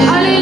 Hallelujah.